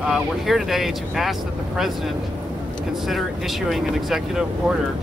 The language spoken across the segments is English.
uh, we're here today to ask that the President consider issuing an executive order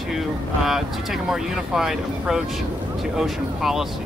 to, uh, to take a more unified approach to ocean policy,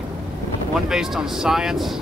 one based on science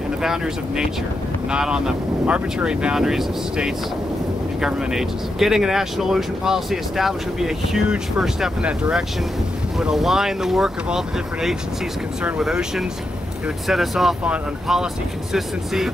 and the boundaries of nature, not on the arbitrary boundaries of states and government agencies. Getting a national ocean policy established would be a huge first step in that direction. It would align the work of all the different agencies concerned with oceans. It would set us off on, on policy consistency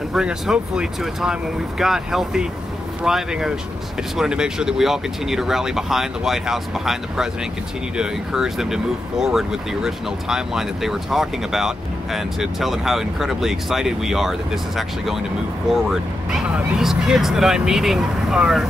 and bring us hopefully to a time when we've got healthy, thriving oceans. I just wanted to make sure that we all continue to rally behind the White House, behind the President, continue to encourage them to move forward with the original timeline that they were talking about, and to tell them how incredibly excited we are that this is actually going to move forward. Uh, these kids that I'm meeting are,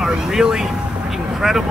are really incredible,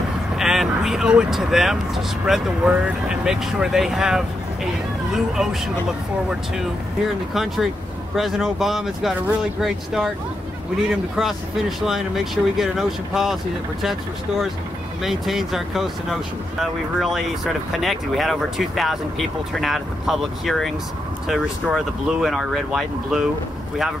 and we owe it to them to spread the word and make sure they have a blue ocean to look forward to. Here in the country, President Obama's got a really great start. We need him to cross the finish line and make sure we get an ocean policy that protects, restores, and maintains our coasts and oceans. Uh, we really sort of connected. We had over 2,000 people turn out at the public hearings to restore the blue in our red, white, and blue. We have a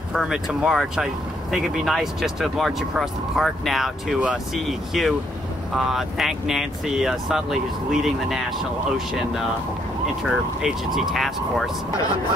permit to march. I think it'd be nice just to march across the park now to uh, CEQ. Uh, thank Nancy uh, Sutley, who's leading the National Ocean uh, interagency task force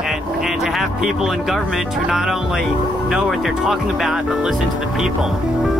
and, and to have people in government who not only know what they're talking about but listen to the people.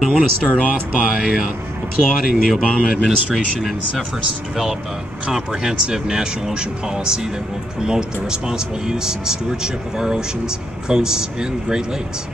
I want to start off by uh, applauding the Obama administration and its efforts to develop a comprehensive national ocean policy that will promote the responsible use and stewardship of our oceans, coasts, and Great Lakes.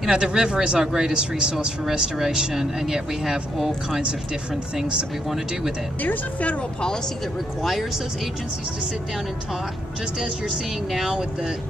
You know, the river is our greatest resource for restoration, and yet we have all kinds of different things that we want to do with it. There's a federal policy that requires those agencies to sit down and talk, just as you're seeing now with the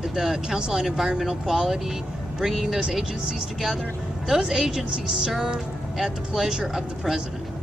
the Council on Environmental Quality bringing those agencies together. Those agencies serve at the pleasure of the president.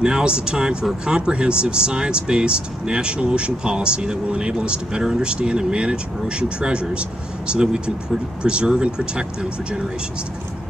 Now is the time for a comprehensive, science based national ocean policy that will enable us to better understand and manage our ocean treasures so that we can pre preserve and protect them for generations to come.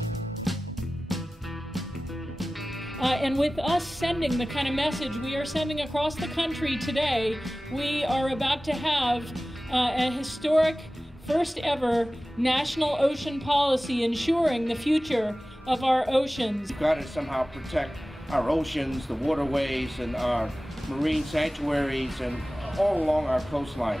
And with us sending the kind of message we are sending across the country today, we are about to have uh, a historic first ever national ocean policy ensuring the future of our oceans. We've got to somehow protect our oceans, the waterways, and our marine sanctuaries, and all along our coastline.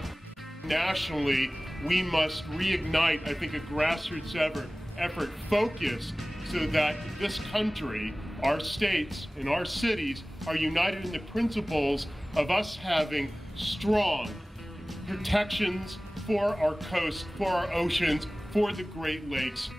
Nationally, we must reignite, I think, a grassroots effort, effort focused so that this country our states and our cities are united in the principles of us having strong protections for our coasts, for our oceans, for the Great Lakes.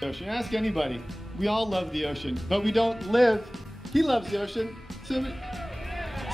Ocean. Ask anybody. We all love the ocean, but we don't live. He loves the ocean. Somebody,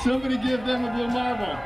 somebody give them a blue marble.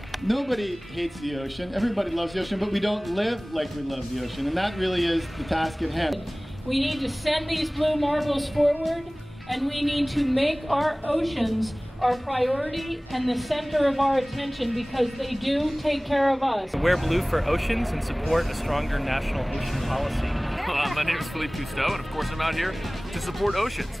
Nobody hates the ocean. Everybody loves the ocean, but we don't live like we love the ocean, and that really is the task at hand. We need to send these blue marbles forward and we need to make our oceans our priority and the center of our attention because they do take care of us. Wear blue for oceans and support a stronger national ocean policy. Uh, my name is Philippe Cousteau and of course I'm out here to support oceans.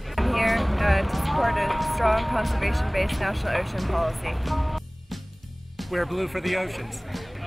I'm here uh, to support a strong conservation-based national ocean policy. Wear blue for the oceans.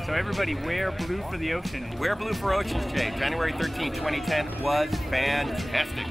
So everybody wear blue for the ocean. Wear blue for oceans, Jay. January 13, 2010 was fantastic.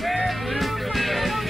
Wear blue for the ocean.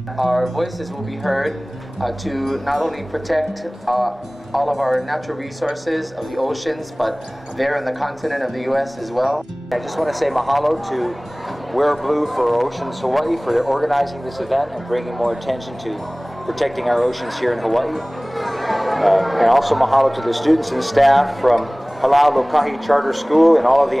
Our voices will be heard uh, to not only protect uh, all of our natural resources of the oceans, but there in the continent of the U.S. as well. I just want to say mahalo to Wear Blue for Oceans Hawaii for organizing this event and bringing more attention to protecting our oceans here in Hawaii. Uh, and also mahalo to the students and staff from Halau Lokahi Charter School and all of the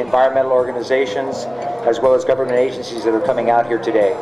environmental organizations as well as government agencies that are coming out here today.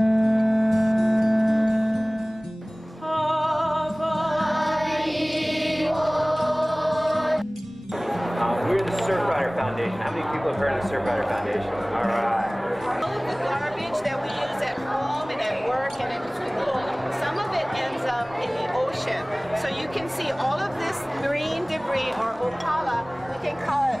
Serve Foundation. All right. All of the garbage that we use at home and at work and in school, some of it ends up in the ocean. So you can see all of this marine debris or opala, we can call it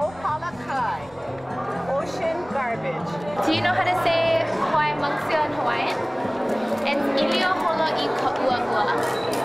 opala kai, ocean garbage. Do you know how to say Hawaii monk seal in Hawaiian? It's Ilio Holo i Ka'ua Ua.